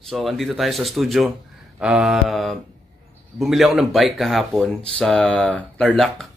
So, andito tayo sa studio. Ah, bumili ako ng bike kahapon sa Tarlac.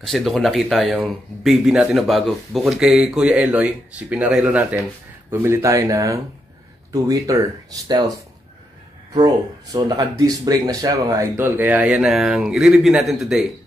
Kasi doon ko nakita yung baby natin na bago. Bukod kay Kuya Eloy, si Pinarello natin, bumili tayo ng 2-liter Stealth Pro. So, naka-disc brake na siya mga idol. Kaya yan ang i-review natin today.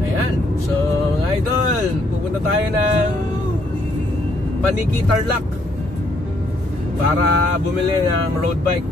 Ayan. So, mga idol, pupunta tayo ng Paniki Tarlac para bumili ng road bike.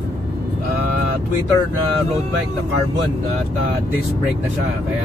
Uh, Twitter na road bike na carbon at uh, disc brake na siya. Kaya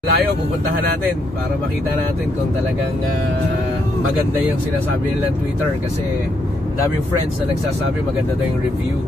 layo pupuntahan natin para makita natin kung talagang uh, maganda yung sinasabi nila ng Twitter kasi daming friends na nagsasabi maganda daw yung review.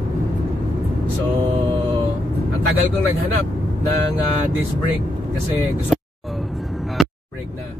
So, ang tagal kong naghanap ng uh, disc brake kasi gusto ko uh, brake na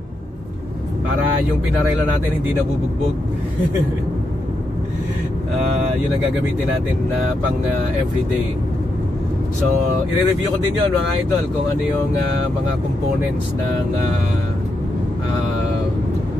para yung pinarelo natin hindi nabubugbog. uh, yun ang gagamitin natin na uh, pang uh, everyday. So, i-review ko din yon mga idol kung ano yung uh, mga components ng uh, uh,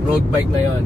road bike na yon.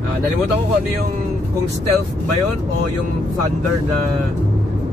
Uh, nalimutan ko kung ano yung kung stealth ba yon o yung thunder na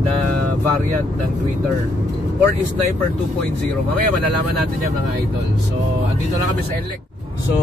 na variant ng Twitter or is Sniper 2.0. Mamaya malalaman natin yan mga idol. So, andito na kami sa NLEX. So,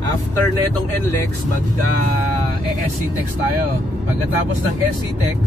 after na itong NLEX, mag uh, SC Tex tayo. Pagkatapos ng SC Tex,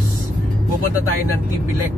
pupunta tayo ng TP-Lex.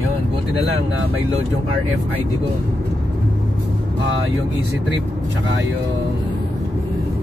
Yun, buti na lang uh, may load yung RFID ko. Uh, yung Easy Trip, tsaka yung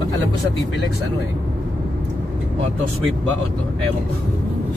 alam ko sa TP-Lex ano eh auto sweep ba auto ewan ko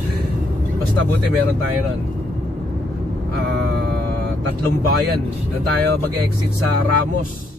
basta buti meron tayo nun uh, tatlong bayan doon tayo mag-exit sa Ramos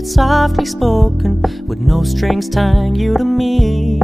it softly spoken, with no strings tying you to me.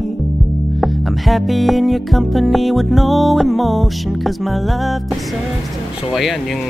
I'm happy in your company with no emotion, cause my love deserves to. So ayan, yung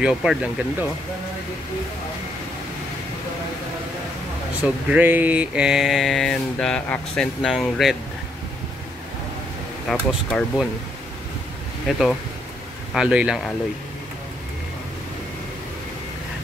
leopard, ang ganda oh. So gray and uh, accent ng red. Tapos carbon. Ito, alloy lang alloy.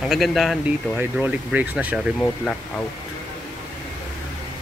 Ang kagandahan dito, hydraulic brakes na siya, remote lock out.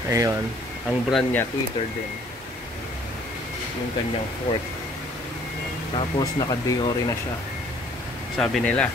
Ayun, ang brand niya Twitter din. Yung kanyang fork. Tapos naka-Deore na siya. Sabi nila.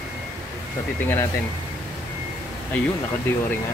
So titingnan natin. Ayun, naka-Deore nga.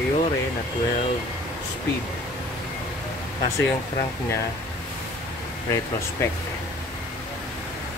Deore na 12 speed. Kaso yung crank niya retrospect.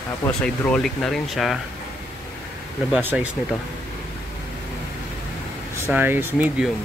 Tapos hydraulic na rin siya. Ano ba size nito? Size medium.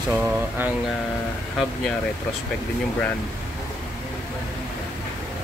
So, ang uh, hub niya retrospect din yung brand.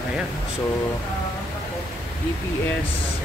Ayan. So, EPS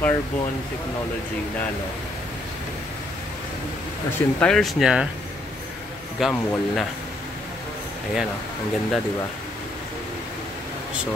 Carbon Technology Nano. Tapos yung tires niya, gum wall na. Ayan oh, ang ganda, di ba? So,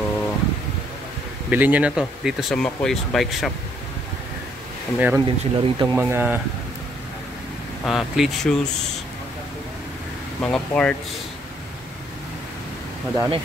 bilhin niyo na to dito sa McCoy's Bike Shop. Meron din sila rito mga uh, cleat shoes, mga parts. Madami.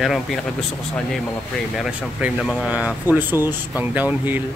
Pero ang pinaka gusto ko sa kanya yung mga frame. Meron siyang frame na mga full shoes, pang downhill,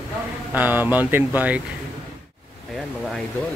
uh, mountain bike, Ayan, mga idol.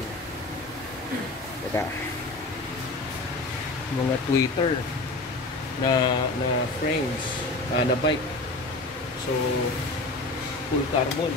Teka. Mga Twitter na na frames, uh, na bike. So, full carbon.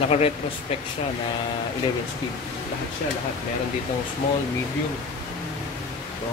Naka-retrospect siya na 11 speed. Lahat siya, lahat. Meron ditong small, medium. So,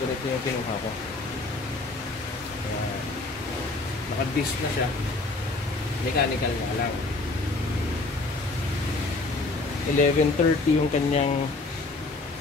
ganito yung kinuha ko. Naka-disc na siya. Mechanical na lang. 11.30 yung kanyang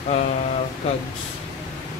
uh, cogs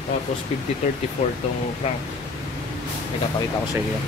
tapos 50.34 tong crank may napakita ko sa iyo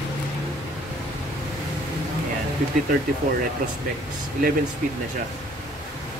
ayan. 50.34 retro specs 11 speed na siya.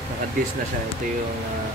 Naka disc na siya. Ito yung uh,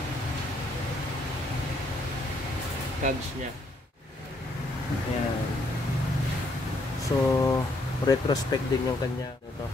cogs nya ayan. So retrospect din yung kanya. Ito.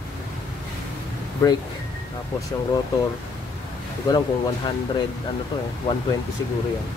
Brake. Tapos yung rotor, hindi ko alam kung 100, ano to eh, 120 siguro yan.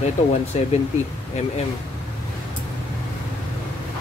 Ito 170 mm.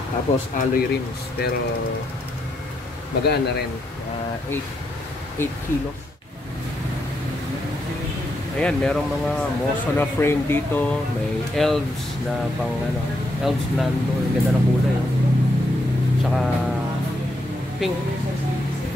Tapos alloy rims, pero magaan na rin. Uh, 8, 8 kilos. Ayan, merong mga moso na frame dito. May elves na pang ano, elves nando. Ang ganda ng kulay. Oh. Tsaka pink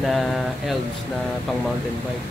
na elves na pang mountain bike.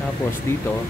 Tapos dito,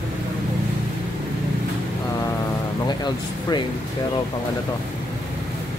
uh, mga elves frame pero pang ano to,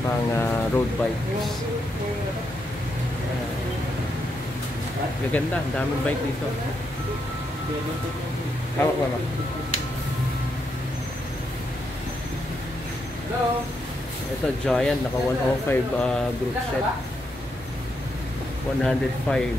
pang uh, road bikes. Uh, gaganda, daming bike dito. Hawak mama. Hello. Ito giant naka 105 uh, group set. 105.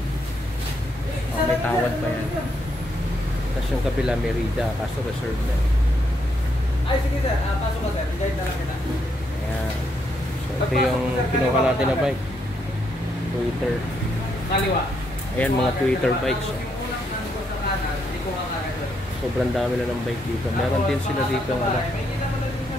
Oh, may tawad pa yan. Tapos yung kapila Merida, kaso reserve na. Ay, sige sir. Uh, pasok ka sir. Hintayin na lang kita. Ayan. So, ito yung kinuha natin na bike. Twitter. Kaliwa. Ayan, mga Twitter bikes. Sobrang dami na ng bike dito. Meron din sila dito ano,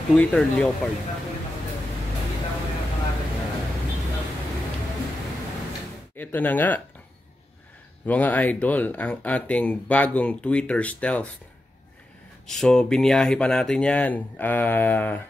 Twitter Leopard. Ito na nga, mga idol, ang ating bagong Twitter Stealth. So, biniyahe pa natin yan. Uh,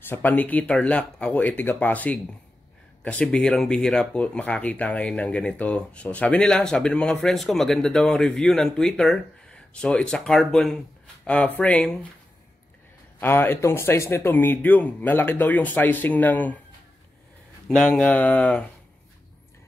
sa Paniki Tarlac, ako e tiga Pasig. Kasi bihirang-bihira po makakita ngayon ng ganito. So, sabi nila, sabi ng mga friends ko, maganda daw ang review ng Twitter. So, it's a carbon uh, frame. Uh, itong size nito, medium. Malaki daw yung sizing ng ng uh,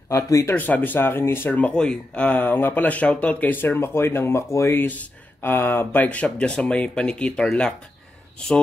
uh, Twitter, sabi sa akin ni Sir McCoy. Uh, nga pala, shoutout kay Sir McCoy ng McCoy's uh, bike shop dyan sa may Paniki Tarlac. So,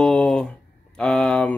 um,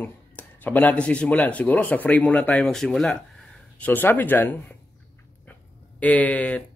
saan natin sisimulan? Siguro sa frame muna tayo magsimula. So, sabi dyan, eh,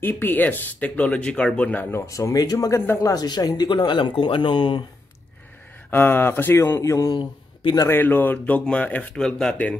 EPS, Technology Carbon Nano. So, medyo magandang klase siya. Hindi ko lang alam kung anong, uh, kasi yung, yung Pinarello Dogma F12 natin,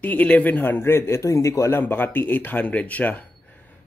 T1100. Ito hindi ko alam, baka T800 siya.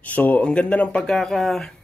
So, ang ganda ng pagkaka...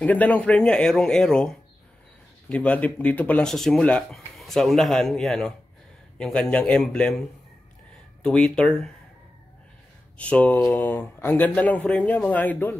Ang ganda ng frame niya, erong-ero. 'Di ba? Dito pa lang sa simula, sa unahan, 'yan oh. Yung kanyang emblem, Twitter. So, ang ganda ng frame niya, mga idol.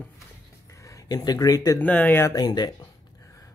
Integrated na yata, hindi.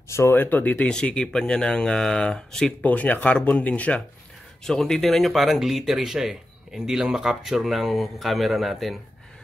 So, ito, dito yung sikipan niya ng uh, seat post niya. Carbon din siya. So, kung titingnan niyo parang glittery siya eh hindi lang makapture ng camera natin.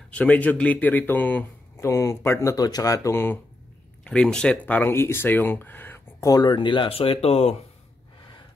So medyo glittery itong, itong part na to tsaka itong rim set. Parang iisa yung color nila. So ito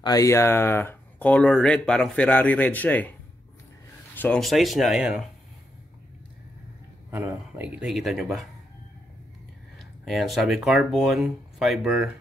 ay uh, color red. Parang Ferrari red siya eh. So ang size niya, ayan oh. Ano, nakikita nyo ba? Ayan, sabi carbon fiber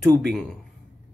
tubing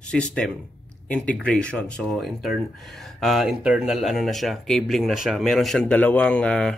system integration. So intern uh, internal ano na siya, cabling na siya. Meron siyang dalawang uh,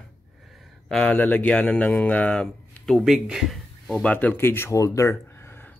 uh, lalagyanan ng uh, tubig o battle cage holder.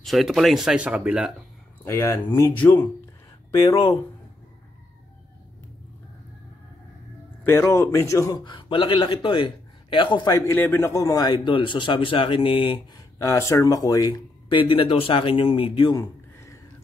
So ito pala yung size sa kabila. Ayan, medium. Pero pero medyo malaki-laki to eh. Eh ako 5'11 ako mga idol. So sabi sa akin ni uh, Sir McCoy, pwede na daw sa akin yung medium.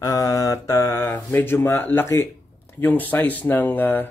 Uh, at uh, medyo malaki yung size ng uh,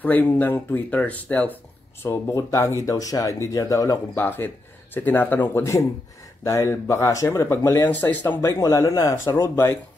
frame ng Twitter Stealth. So bukod tangi daw siya, hindi niya daw alam kung bakit. Kasi tinatanong ko din dahil baka syempre pag mali ang size ng bike mo lalo na sa road bike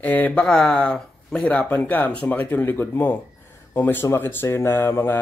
eh baka mahirapan ka, sumakit yung likod mo o may sumakit sa iyo na mga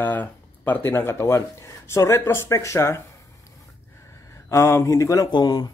parte ng katawan. So retrospect siya um, hindi ko alam kung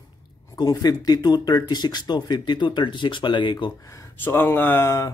kung 5236 to 5236 palagay ko. So ang uh,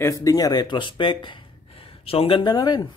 FD niya, retrospect. So, ang ganda na rin.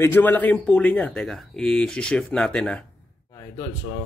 Medyo malaki yung pulley niya. Teka, i-shift natin ha. Ah. Idol, so,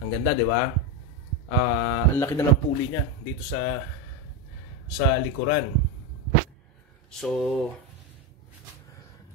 ang ganda, di ba? Uh, ang laki na ng pulley niya dito sa sa likuran. So,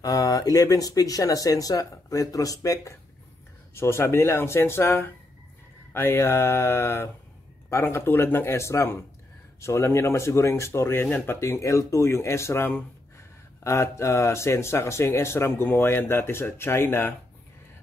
uh, 11 speed siya na Sensa retrospect. So, sabi nila ang Sensa ay uh, parang katulad ng SRAM. So alam niyo naman siguro yung storya niyan, pati yung L2, yung SRAM at uh, Sensa kasi yung SRAM gumawa yan dati sa China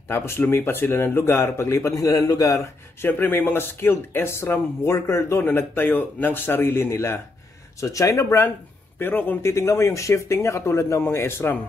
Tapos lumipat sila ng lugar. Paglipat nila ng lugar, syempre may mga skilled SRAM worker doon na nagtayo ng sarili nila. So China brand, pero kung titingnan mo yung shifting niya katulad ng mga SRAM.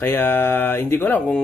Kaya hindi ko alam kung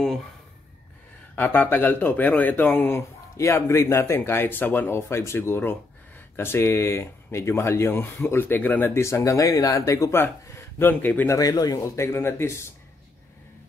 ah, tatagal to. Pero ito ang i-upgrade natin kahit sa 105 siguro. Kasi medyo mahal yung Ultegra na disc. Hanggang ngayon, inaantay ko pa. Doon, kay Pinarello, yung Ultegra na disc.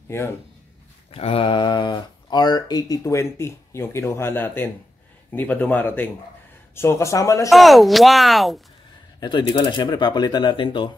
Yan. Ah, R8020 yung kinuha natin. Hindi pa dumarating. So, kasama na siya. Oh, wow! Ito, hindi ko lang. Siyempre, papalitan natin to.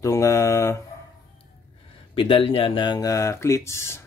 Itong ah, pedal niya ng ah, cleats.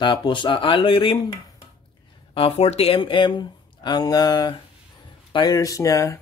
Tapos, ah, alloy rim. ah, 40mm. Ang ah, tires niya.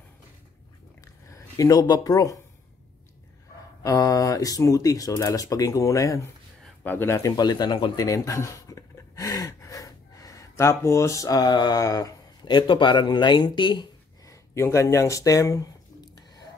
Innova Pro. ah smoothie. So, lalaspagin ko muna yan. Bago natin palitan ng Continental. Tapos, ah ito parang 90 yung kanyang stem.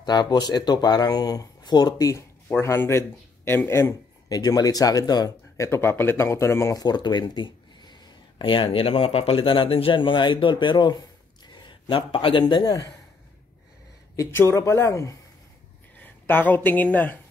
Tapos, ito parang 40, 400 mm. Medyo maliit sa akin to. Ito, papalitan ko to ng mga 420. Ayan, yan ang mga papalitan natin dyan, mga idol. Pero, napakaganda niya. Itsura pa lang. Takaw tingin na.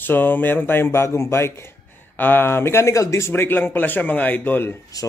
So, meron tayong bagong bike. Ah, mechanical disc brake lang pala siya mga idol. So,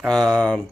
ah,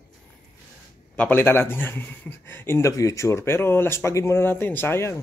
papalitan natin yan in the future. Pero laspagin muna natin, sayang.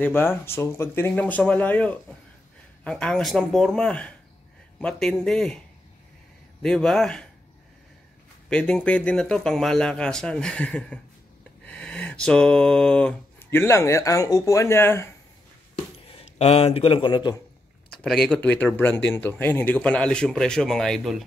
ba? So, pag tinignan mo sa malayo, ang angas ng forma. Matindi. 'Di ba? Pwedeng-pwede na to pang malakasan. so, yun lang. Ang upuan niya, Ah, hindi ko alam kung ano to. Palagay ko Twitter brand din to. Ayun, hindi ko pa naalis yung presyo mga idol.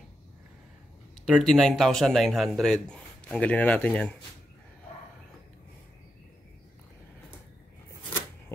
39,900. Tanggalin na natin yan.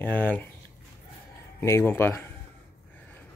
Yan. Inaiwan pa.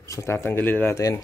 So, tatanggalin na natin.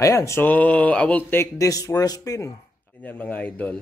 Ayan, so I will take this for a spin. Yan mga idol.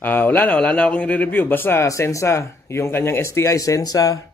Ah, wala na, wala na akong i-review. Basta Sensa, yung kanyang STI Sensa,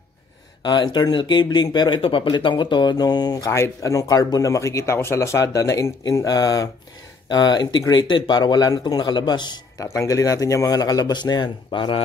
ah, internal cabling pero ito papalitan ko to nung kahit anong carbon na makikita ko sa Lazada na in, in, ah, ah, integrated para wala na tong nakalabas. Tatanggalin natin yung mga nakalabas na yan para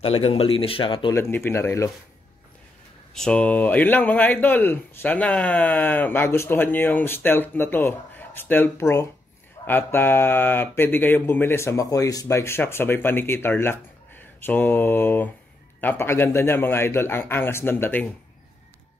talagang malinis siya katulad ni Pinarello. So, ayun lang mga idol. Sana magustuhan nyo yung Stealth na to. Stealth Pro. At ah, pwede kayong bumili sa McCoy's Bike Shop sa may Paniki Tarlac. So, napakaganda niya mga idol. Ang angas ng dating.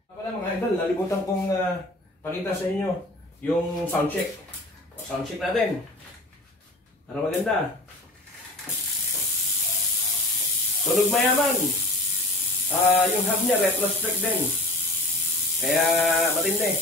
Pala mga idol, nalimutan kong ah, pakita sa inyo yung sound check. Sound check natin. Para maganda. Tunog mayaman. Ah, yung hub niya retrospect din. Kaya matindi.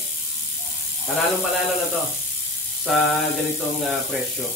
Panalong panalo na to sa ganitong ah, presyo.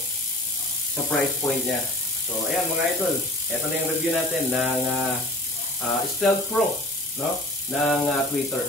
Sa price point niya. So, ayan mga idol. Ito na yung review natin ng ah, ah, Stealth Pro, no? Ng ah, Twitter.